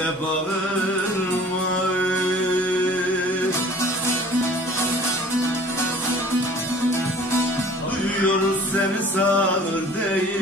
bize bağırma Duyuyoruz seni sağır değiliz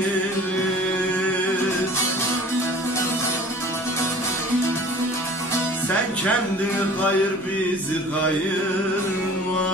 Sen kendini kayır bizi kayırma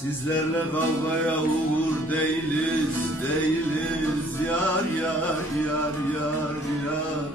Sizlerle kavgaya uğur yar yar yar.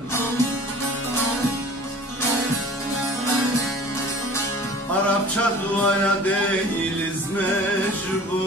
Arapça duaya değiliz mecbur.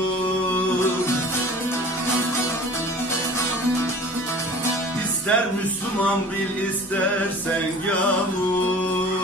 İster Müslüman bil istersen gavur.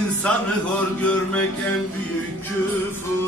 İnsanı hor görmek en büyük küfür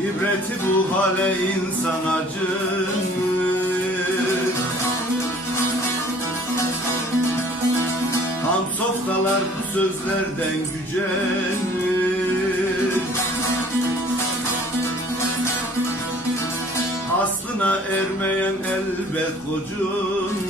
İbreti bu hale insan acınır Ham softalar bu sözlerden gücenir Aslına ermeyen elbet gocunur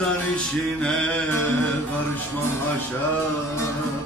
Yaradan işine karışmam haşa,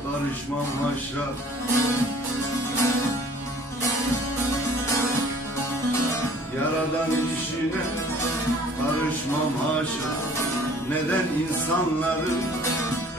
karışmam haşa. Yaradan işine karışmam haşa. Neden insanları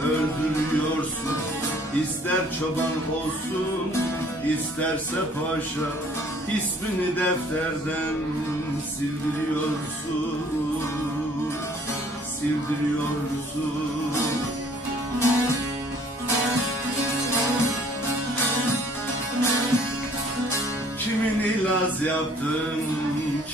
öldürüyorsun? İster çoban olsun isterse paşa. İsmini defterden sildiriyorsun Sildiriyorsun Kimini laz yaptın,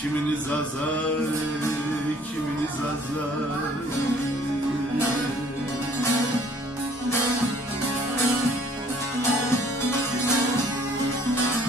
kimini zazar, kimini zazar.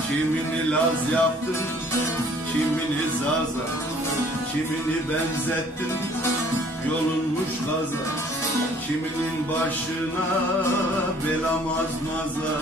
Kimini laz yaptın, kimini zazar, kimini benzettin, yolunmuş kaza. Kiminin başına belamaz maza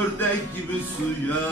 Ördek gibi suya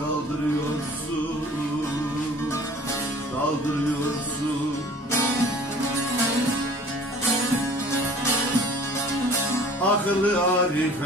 daldırıyorsun Daldırıyorsun Akıllı arif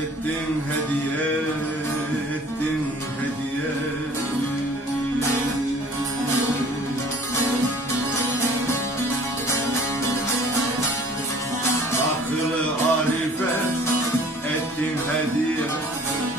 ettin hediye hediye.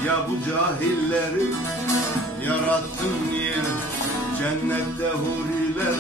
Ya bu cahilleri yarattın niye? Cennette huriler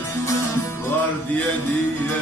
var diye diye.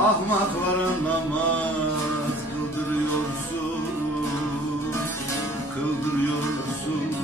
Ahmaklara namaz kıldırıyorsun Kıldırıyorsun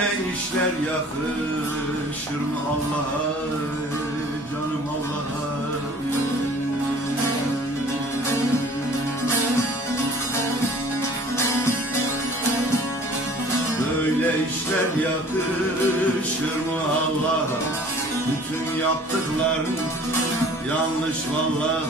Böyle işler yakışır mı Allah'a? Canım Allah'a. Böyle işler yakışır mı Allah'a? Bütün yaptıkların yanlış vallahi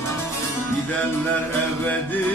Gidenler ebedi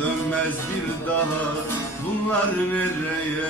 dönmez bir daha. Bunları nereye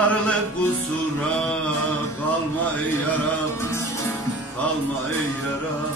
Darılıp kusura kalma ey yarab Kalma ey yarab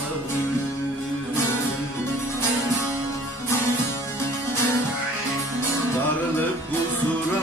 kusura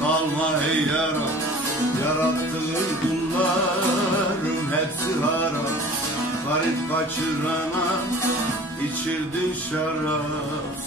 kalma ey yaram Yarattığın kulların hepsi haram. Garip kaçırana içirdin şarap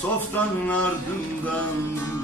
Softanın ardından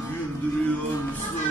Güldürüyorsun